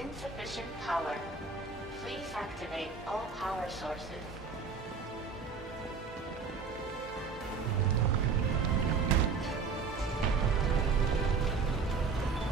Insufficient power. Please activate all power sources.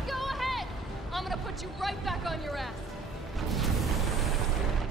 Go ahead! I'm gonna put you right back on your ass.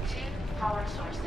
Two power sources